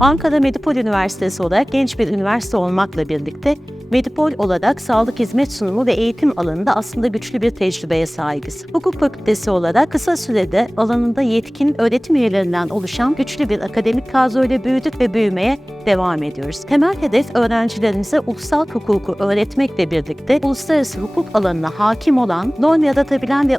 Ankara Medipol Üniversitesi olarak genç bir üniversite olmakla birlikte Medipol olarak sağlık hizmet sunumu ve eğitim alanında aslında güçlü bir tecrübeye sahibiz. Hukuk fakültesi olarak kısa sürede alanında yetkin öğretim üyelerinden oluşan güçlü bir akademik kadroyla büyüdük ve büyümeye devam ediyoruz. Temel hedef öğrencilerimize ulusal hukuku öğretmekle birlikte uluslararası hukuk alanına hakim olan, norm yaratabilen ve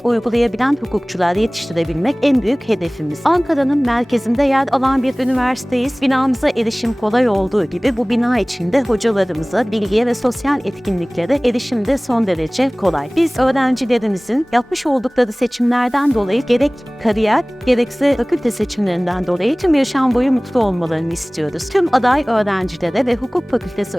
uygulayabilen hukukçular yetiştirebilmek en büyük hedefimiz. Ankara'nın merkezinde yer alan bir üniversiteyiz. Binamıza erişim kolay olduğu gibi bu bina içinde hocalarımıza, bilgiye ve sosyal etkinliklere erişim de son derece kolay. Biz öğrencilerimizin yapmış oldukları seçimlerden dolayı gerek kariyer gerekse fakülte seçimlerinden dolayı tüm yaşam boyu mutlu olmalarını istiyoruz. Tüm aday öğrencilere ve hukuk fakültesi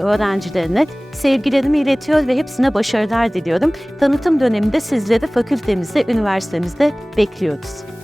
öğrencilerine sevgilerimi iletiyor ve hepsine başarılar diliyorum. Tanıtım döneminde sizleri fakültemizde, üniversitemizde bekliyoruz.